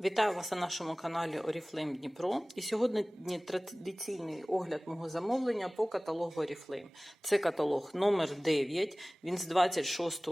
Вітаю вас на нашому каналі Oriflame Дніпро. І сьогодні традиційний огляд мого замовлення по каталогу Oriflame. Це каталог номер 9. Він з 26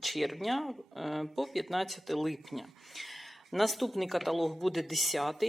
червня е, по 15 липня. Наступний каталог буде 10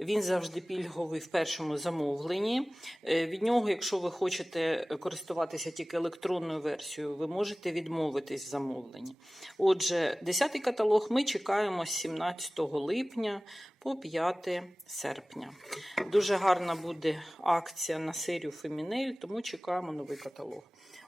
Він завжди пільговий в першому замовленні. Е, Від нього, якщо ви хочете користуватися тільки електронною версією, ви можете відмовитись в замовленні. Отже, 10 каталог ми чекаємо з 17 липня по 5 серпня. Дуже гарна буде акція на серію Фемінель, тому чекаємо новий каталог.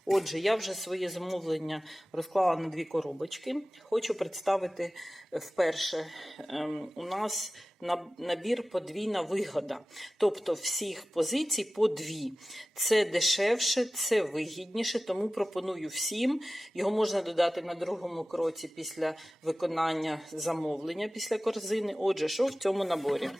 Отже, я вже своє замовлення розклала на дві коробочки. Хочу представити вперше. ем, У нас на- набір подвійна вигода. Тобто всіх позицій по дві. Це дешевше, це вигідніше, тому пропоную всім. Його можна додати на другому кроці після виконання замовлення після корзини. Отже, що в цьому наборі?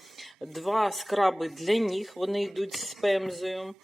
Два скраби для ніг, вони йдуть з пемзою,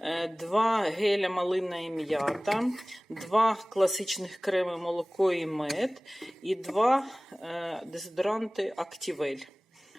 е, два геля малина і м'ята, два класичних креми молоко і мед, і два е, дезодоранти Актівель.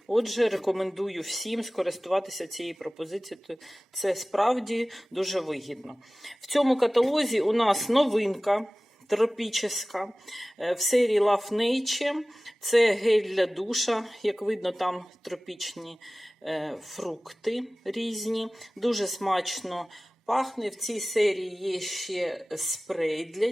Отже, рекомендую всім скористуватися цією пропозицією. Це справді дуже вигідно. В цьому каталозі у нас новинка тропічна е, в серії Love Nature. Це гель для душа. Як видно, там тропічні е, фрукти різні. Дуже смачно пахне. В цій серії є ще спрей для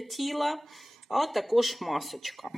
тіла, а також масочка.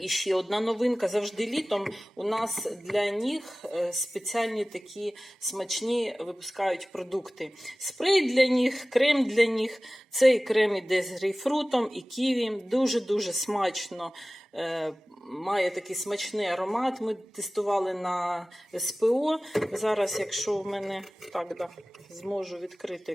І ще одна новинка. Завжди літом у нас для ніг е, спеціальні такі смачні випускають продукти. Спрей для ніг, крем для ніг. Цей крем іде з грейпфрутом і ківі. Дуже-дуже смачно. е, Має такий смачний аромат. Ми тестували на СПО. Зараз, якщо в мене так, да, зможу відкрити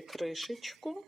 кришечку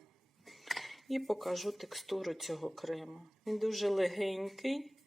і покажу текстуру цього крему. Він дуже легенький.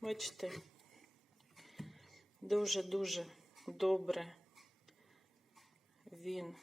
Бачите, дуже-дуже добре він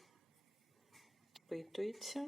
впитується.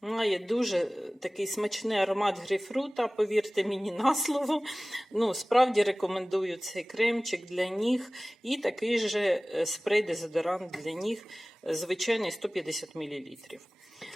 Має дуже такий смачний аромат грейпфрута, повірте мені на слово. Ну, справді рекомендую цей кремчик для ніг і такий же е, спрей-дезодорант для ніг, звичайний 150 мл.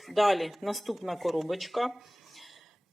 Далі наступна коробочка.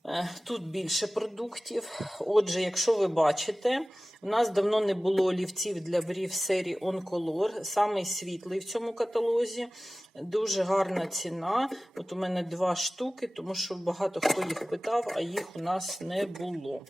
Е, Тут більше продуктів. Отже, якщо ви бачите, у нас давно не було олівців для брів серії On Color, самий світлий в цьому каталозі. Дуже гарна ціна. От у мене два штуки, тому що багато хто їх питав, а їх у нас не було.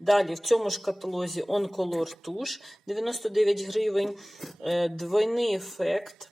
Далі в цьому ж каталозі On Color туш 99 гривень, Е, двойний ефект.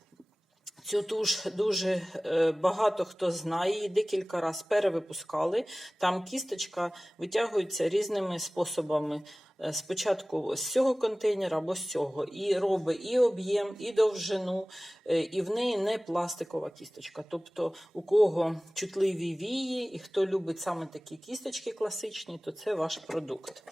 Цю туш дуже е, багато хто знає, її декілька разів перевипускали. Там кісточка витягується різними способами. Е, Спочатку з цього контейнера або з цього. І робить і об'єм, і довжину, е, і в неї не пластикова кісточка. Тобто, у кого чутливі вії, і хто любить саме такі кісточки класичні, то це ваш продукт.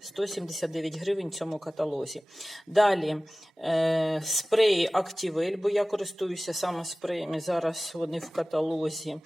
179 гривень в цьому каталозі. Далі е, спреї Activel, бо я користуюся саме спреями. Зараз вони в каталозі.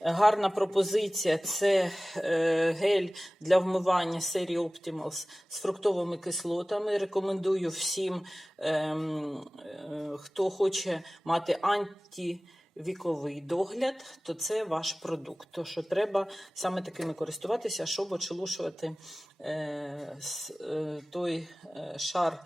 Гарна пропозиція це е, гель для вмивання серії Optimals з фруктовими кислотами. Рекомендую всім, ем, е, хто хоче мати антівіковий догляд, то це ваш продукт. То що треба саме такими користуватися, щоб очелушувати е, е, той шар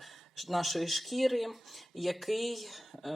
нашої шкіри, який е,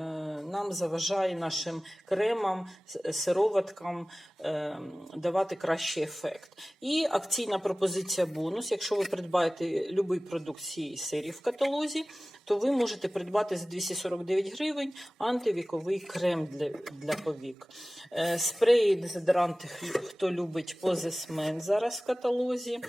нам заважає нашим кремам, сироваткам е, давати кращий ефект. І акційна пропозиція бонус. Якщо ви придбаєте будь-який продукт цієї серії в каталозі, то ви можете придбати за 249 гривень антивіковий крем для, для повік. Е, Спреї, дезодоранти, хто любить позисмен зараз в каталозі.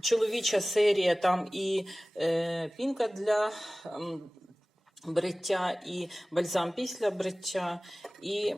Чоловіча серія, там і е, пінка для м, бриття, і бальзам після бриття, і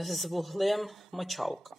з вуглем мочалка.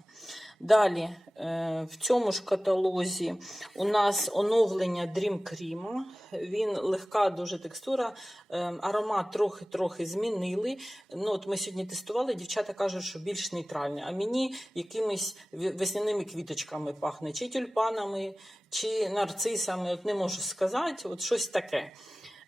Далі е, в цьому ж каталозі у нас оновлення Dream Cream. Він легка дуже текстура, е, аромат трохи-трохи змінили. Ну, от Ми сьогодні тестували, дівчата кажуть, що більш нейтральний. А мені якимись весняними квіточками пахне, чи тюльпанами, чи нарцисами. От не можу сказати, от щось таке.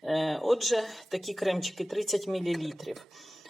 Е, Отже, такі кремчики 30 мл.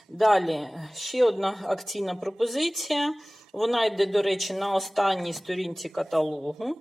Далі ще одна акційна пропозиція. Вона йде, до речі, на останній сторінці каталогу.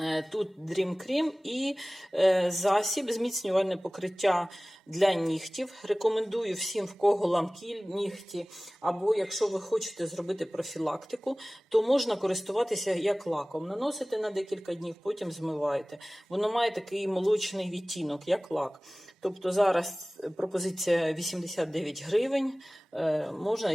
Е, Тут Dream Cream і е, засіб зміцнювальне покриття для нігтів. Рекомендую всім, в кого ламкі нігті, або якщо ви хочете зробити профілактику, то можна користуватися як лаком. Наносите на декілька днів, потім змиваєте. Воно має такий молочний відтінок, як лак. Тобто зараз пропозиція 89 гривень, е, можна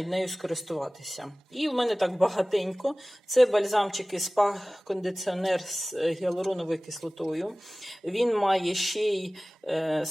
нею скористуватися. І в мене так багатенько. Це бальзамчики спа-кондиціонер з е, гіалуроновою кислотою. Він має ще й е,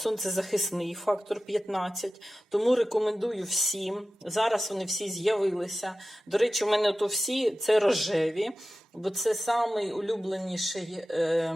сонцезахисний фактор 15, тому рекомендую всім. Зараз вони всі з'явилися. До речі, у мене то всі це рожеві, бо це самий улюбленіший. Е,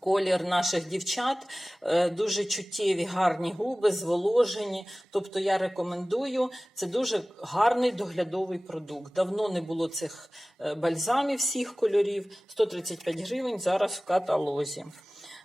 Колір наших дівчат е, дуже чуттєві, гарні губи, зволожені. Тобто я рекомендую. Це дуже гарний доглядовий продукт. Давно не було цих е, бальзамів всіх кольорів. 135 гривень зараз в каталозі.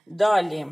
Далі.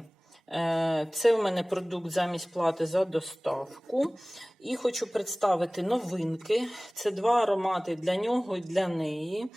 Е, Це в мене продукт замість плати за доставку. І хочу представити новинки. Це два аромати для нього і для неї.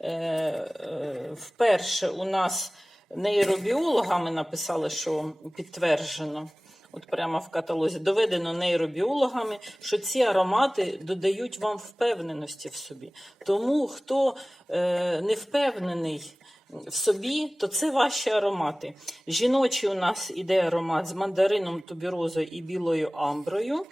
Е, е, Вперше у нас нейробіологами написали, що підтверджено. От прямо в каталозі доведено нейробіологами, що ці аромати додають вам впевненості в собі. Тому хто е, не впевнений в собі, то це ваші аромати. Жіночий у нас іде аромат з мандарином, тубірозою і білою амброю.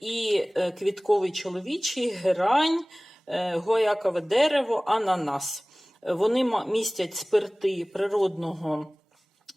І е, квітковий чоловічий, герань, е, гоякове дерево, ананас. Вони містять спирти природного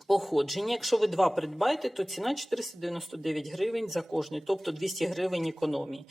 походження. Якщо ви два придбаєте, то ціна 499 гривень за кожний, тобто 200 гривень економії.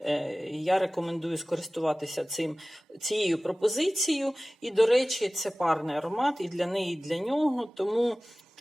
Е, Я рекомендую скористуватися цим, цією пропозицією. І, до речі, це парний аромат і для неї, і для нього. Тому,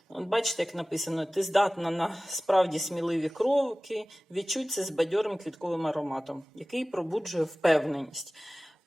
от бачите, як написано, ти здатна на справді сміливі кроки, відчуть це з бадьорим квітковим ароматом, який пробуджує впевненість.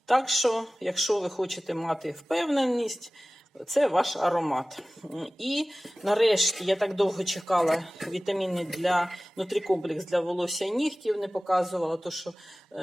Так що, якщо ви хочете мати впевненість, це ваш аромат. І нарешті я так довго чекала вітаміни для нутрікомплекс для волосся і нігтів, не показувала, то що е,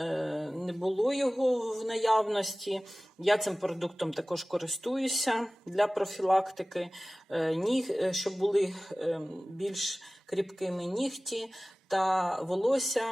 не було його в наявності. Я цим продуктом також користуюся для профілактики е, ніг, е, щоб були е, більш кріпкими нігті та волосся.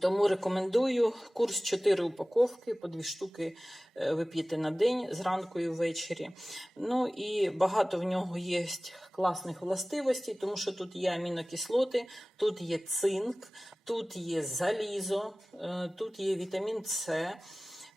Тому рекомендую курс 4 упаковки, по 2 штуки е, ви на день зранку і ввечері. Ну і багато в нього є класних властивостей, тому що тут є амінокислоти, тут є цинк, тут є залізо, е, тут є вітамін С.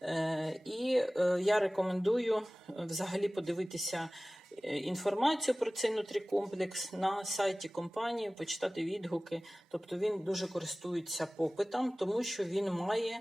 Е, І е, я рекомендую е, взагалі подивитися інформацію про цей нутрікомплекс на сайті компанії, почитати відгуки. Тобто він дуже користується попитом, тому що він має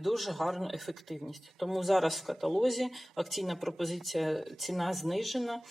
дуже гарну ефективність. Тому зараз в каталозі акційна пропозиція ціна знижена.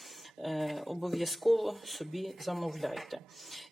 Обов'язково собі замовляйте.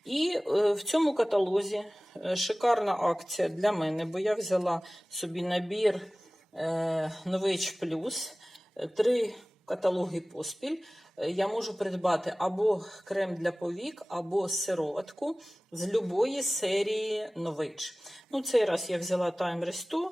І в цьому каталозі шикарна акція для мене, бо я взяла собі набір Нович Плюс, е, три каталоги поспіль. Е, Я можу придбати або крем для повік, або сироватку з любої серії Нович. Ну, цей раз я взяла Time Restore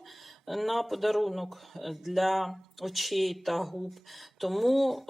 на подарунок для очей та губ, тому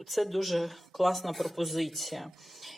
е, це дуже класна пропозиція.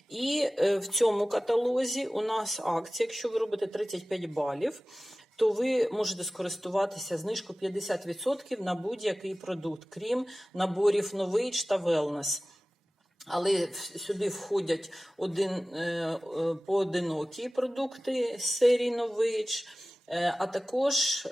І е, в цьому каталозі у нас акція, якщо ви робите 35 балів, то ви можете скористуватися знижкою 50% на будь-який продукт, крім наборів Нович та Wellness. Але сюди входять один, е, е, поодинокі продукти з серії Нович, е, а також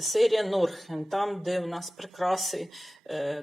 серія Норхен, там, де у нас прикраси,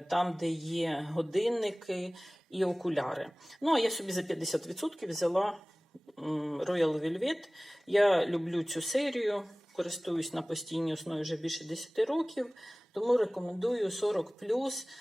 там, де є годинники і окуляри. Ну, а я собі за 50% взяла Royal Velvet. Я люблю цю серію, користуюсь на постійній основі вже більше 10 років. Тому рекомендую 40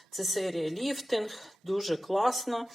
Це серія ліфтинг, дуже класна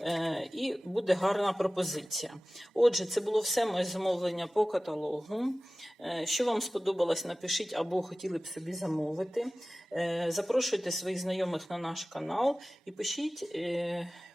е, і буде гарна пропозиція. Отже, це було все моє замовлення по каталогу. Е, Що вам сподобалось, напишіть або хотіли б собі замовити. Е, Запрошуйте своїх знайомих на наш канал і пишіть.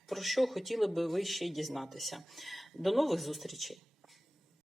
про що хотіли би ви ще дізнатися. До нових зустрічей!